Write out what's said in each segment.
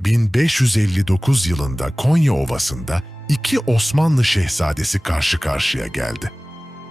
1559 yılında Konya Ovası'nda iki Osmanlı şehzadesi karşı karşıya geldi.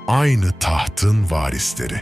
Aynı tahtın varisleri.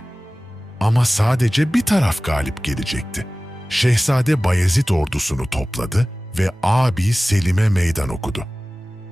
Ama sadece bir taraf galip gelecekti. Şehzade Bayezid ordusunu topladı ve abi Selim'e meydan okudu.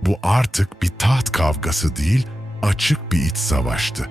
Bu artık bir taht kavgası değil, açık bir iç savaştı.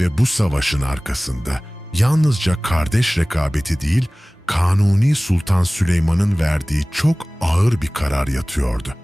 Ve bu savaşın arkasında yalnızca kardeş rekabeti değil, Kanuni Sultan Süleyman'ın verdiği çok ağır bir karar yatıyordu.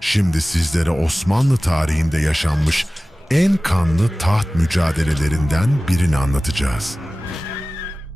Şimdi sizlere Osmanlı tarihinde yaşanmış en kanlı taht mücadelelerinden birini anlatacağız.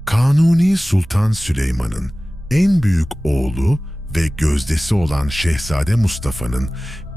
Kanuni Sultan Süleyman'ın en büyük oğlu ve gözdesi olan Şehzade Mustafa'nın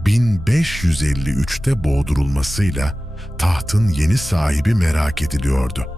1553'te boğdurulmasıyla tahtın yeni sahibi merak ediliyordu.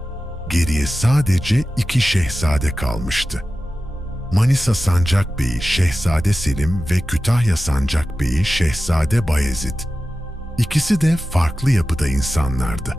Geriye sadece iki şehzade kalmıştı. Manisa Sancak Bey'i Şehzade Selim ve Kütahya Sancak Bey'i Şehzade Bayezid. İkisi de farklı yapıda insanlardı.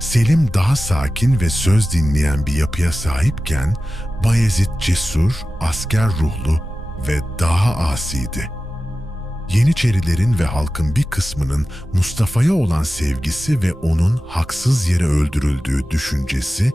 Selim daha sakin ve söz dinleyen bir yapıya sahipken Bayezid cesur, asker ruhlu ve daha asiydi. Yeniçerilerin ve halkın bir kısmının Mustafa'ya olan sevgisi ve onun haksız yere öldürüldüğü düşüncesi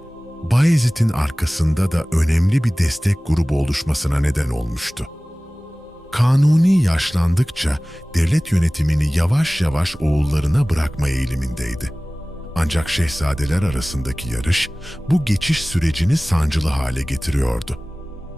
Bayezid'in arkasında da önemli bir destek grubu oluşmasına neden olmuştu. Kanuni yaşlandıkça devlet yönetimini yavaş yavaş oğullarına bırakma eğilimindeydi. Ancak şehzadeler arasındaki yarış bu geçiş sürecini sancılı hale getiriyordu.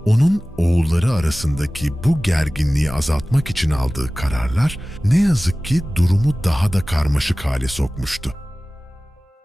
Onun oğulları arasındaki bu gerginliği azaltmak için aldığı kararlar ne yazık ki durumu daha da karmaşık hale sokmuştu.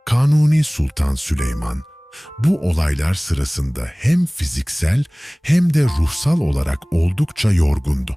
Kanuni Sultan Süleyman bu olaylar sırasında hem fiziksel hem de ruhsal olarak oldukça yorgundu.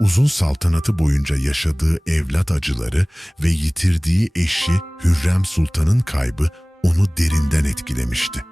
Uzun saltanatı boyunca yaşadığı evlat acıları ve yitirdiği eşi Hürrem Sultan'ın kaybı onu derinden etkilemişti.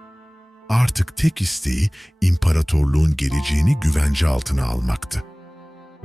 Artık tek isteği imparatorluğun geleceğini güvence altına almaktı.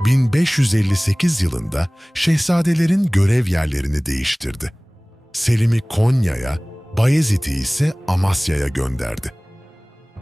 1558 yılında şehzadelerin görev yerlerini değiştirdi. Selim'i Konya'ya, Bayezid'i ise Amasya'ya gönderdi.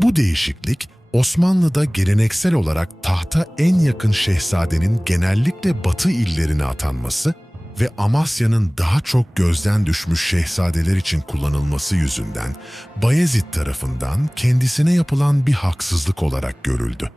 Bu değişiklik Osmanlı'da geleneksel olarak tahta en yakın şehzadenin genellikle batı illerine atanması ve Amasya'nın daha çok gözden düşmüş şehzadeler için kullanılması yüzünden Bayezid tarafından kendisine yapılan bir haksızlık olarak görüldü.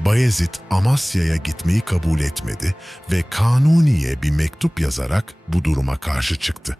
Bayezid Amasya'ya gitmeyi kabul etmedi ve Kanuni'ye bir mektup yazarak bu duruma karşı çıktı.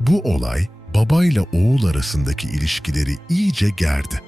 Bu olay babayla oğul arasındaki ilişkileri iyice gerdi.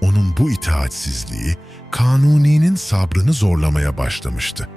Onun bu itaatsizliği Kanuni'nin sabrını zorlamaya başlamıştı.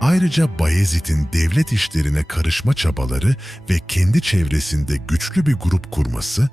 Ayrıca Bayezid'in devlet işlerine karışma çabaları ve kendi çevresinde güçlü bir grup kurması,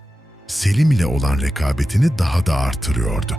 Selim ile olan rekabetini daha da artırıyordu.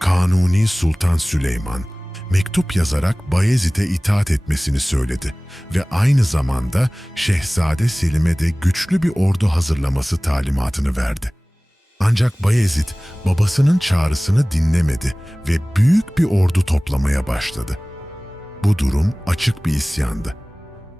Kanuni Sultan Süleyman, mektup yazarak Bayezid'e itaat etmesini söyledi ve aynı zamanda Şehzade Selim'e de güçlü bir ordu hazırlaması talimatını verdi. Ancak Bayezid babasının çağrısını dinlemedi ve büyük bir ordu toplamaya başladı. Bu durum açık bir isyandı.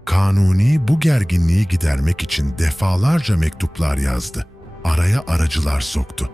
Kanuni bu gerginliği gidermek için defalarca mektuplar yazdı. Araya aracılar soktu.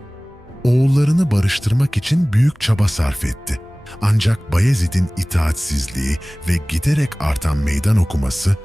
Oğullarını barıştırmak için büyük çaba sarf etti. Ancak Bayezid'in itaatsizliği ve giderek artan meydan okuması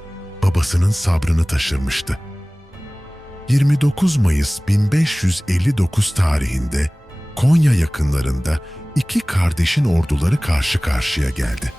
babasının sabrını taşırmıştı. 29 Mayıs 1559 tarihinde Konya yakınlarında iki kardeşin orduları karşı karşıya geldi.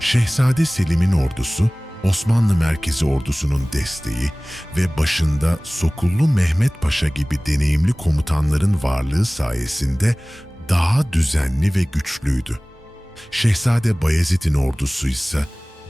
Şehzade Selim'in ordusu, Osmanlı Merkezi Ordusu'nun desteği ve başında Sokullu Mehmet Paşa gibi deneyimli komutanların varlığı sayesinde daha düzenli ve güçlüydü. Şehzade Bayezid'in ordusu ise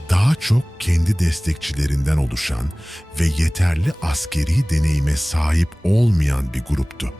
daha çok kendi destekçilerinden oluşan ve yeterli askeri deneyime sahip olmayan bir gruptu.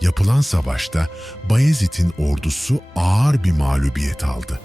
Yapılan savaşta Bayezid'in ordusu ağır bir mağlubiyet aldı.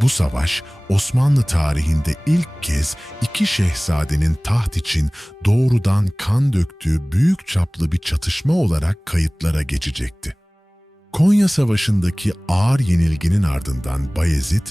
Bu savaş Osmanlı tarihinde ilk kez iki şehzadenin taht için doğrudan kan döktüğü büyük çaplı bir çatışma olarak kayıtlara geçecekti. Konya Savaşı'ndaki ağır yenilginin ardından Bayezid,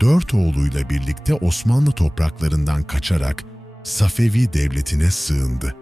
dört oğluyla birlikte Osmanlı topraklarından kaçarak Safevi Devleti'ne sığındı.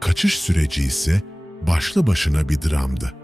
Kaçış süreci ise başlı başına bir dramdı.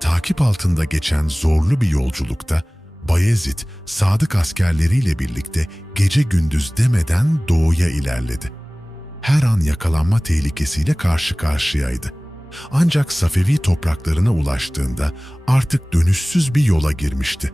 Takip altında geçen zorlu bir yolculukta Bayezid, sadık askerleriyle birlikte gece gündüz demeden doğuya ilerledi. Her an yakalanma tehlikesiyle karşı karşıyaydı. Ancak Safevi topraklarına ulaştığında artık dönüşsüz bir yola girmişti.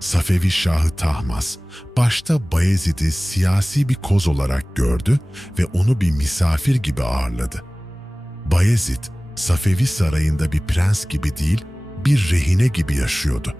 Safevi Şahı Tahmas, başta Bayezid'i siyasi bir koz olarak gördü ve onu bir misafir gibi ağırladı. Bayezid, Safevi sarayında bir prens gibi değil, bir rehine gibi yaşıyordu.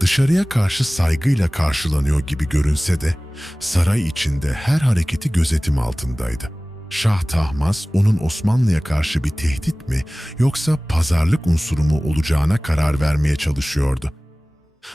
Dışarıya karşı saygıyla karşılanıyor gibi görünse de saray içinde her hareketi gözetim altındaydı. Şah Tahmas onun Osmanlı'ya karşı bir tehdit mi yoksa pazarlık unsuru mu olacağına karar vermeye çalışıyordu.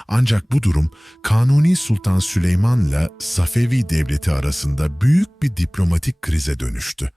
Ancak bu durum Kanuni Sultan Süleyman'la Safevi Devleti arasında büyük bir diplomatik krize dönüştü.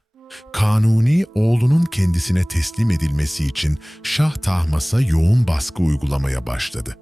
Kanuni oğlunun kendisine teslim edilmesi için Şah Tahmas'a yoğun baskı uygulamaya başladı.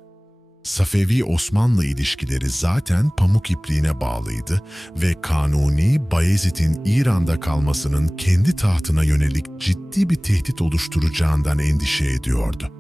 Safevi-Osmanlı ilişkileri zaten pamuk ipliğine bağlıydı ve Kanuni, Bayezid'in İran'da kalmasının kendi tahtına yönelik ciddi bir tehdit oluşturacağından endişe ediyordu.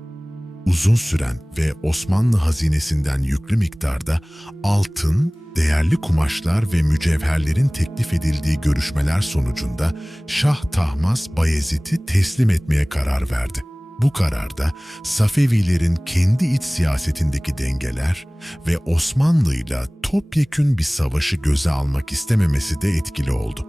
Uzun süren ve Osmanlı hazinesinden yüklü miktarda altın, değerli kumaşlar ve mücevherlerin teklif edildiği görüşmeler sonucunda Şah Tahmas Bayezid'i teslim etmeye karar verdi. Bu kararda Safevilerin kendi iç siyasetindeki dengeler ve Osmanlı'yla topyekün bir savaşı göze almak istememesi de etkili oldu.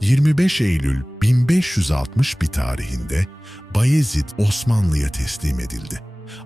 25 Eylül 1560 bir tarihinde Bayezid Osmanlı'ya teslim edildi.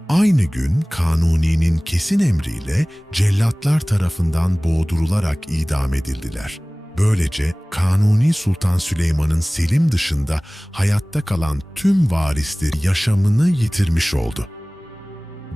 Aynı gün Kanuni'nin kesin emriyle cellatlar tarafından boğdurularak idam edildiler. Böylece Kanuni Sultan Süleyman'ın Selim dışında hayatta kalan tüm varisleri yaşamını yitirmiş oldu.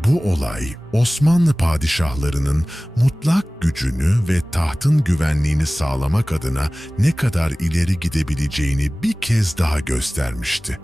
Bu olay Osmanlı padişahlarının mutlak gücünü ve tahtın güvenliğini sağlamak adına ne kadar ileri gidebileceğini bir kez daha göstermişti.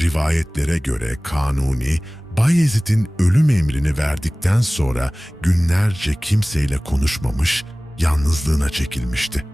Rivayetlere göre Kanuni, Bayezid'in ölüm emrini verdikten sonra günlerce kimseyle konuşmamış, yalnızlığına çekilmişti.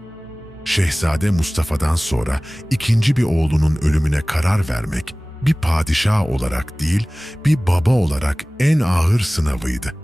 Şehzade Mustafa'dan sonra ikinci bir oğlunun ölümüne karar vermek bir padişah olarak değil, bir baba olarak en ağır sınavıydı.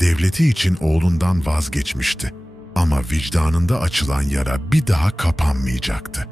Devleti için oğlundan vazgeçmişti ama vicdanında açılan yara bir daha kapanmayacaktı.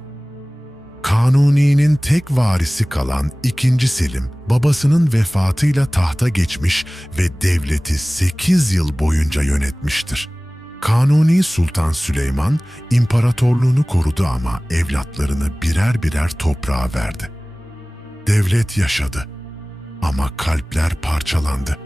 Kanuni'nin tek varisi kalan 2. Selim, babasının vefatıyla tahta geçmiş ve devleti 8 yıl boyunca yönetmiştir. Kanuni Sultan Süleyman imparatorluğunu korudu ama evlatlarını birer birer toprağa verdi. Devlet yaşadı ama kalpler parçalandı.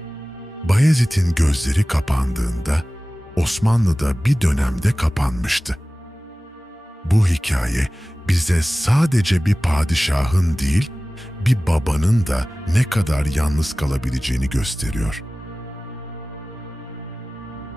Bayezid'in gözleri kapandığında Osmanlı'da bir dönemde kapanmıştı. Bu hikaye bize sadece bir padişahın değil, bir babanın da ne kadar yalnız kalabileceğini gösteriyor.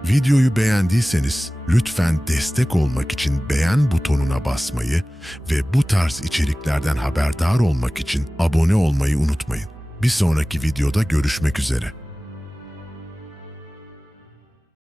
Videoyu beğendiyseniz lütfen destek olmak için beğen butonuna basmayı ve bu tarz içeriklerden haberdar olmak için abone olmayı unutmayın. Bir sonraki videoda görüşmek üzere.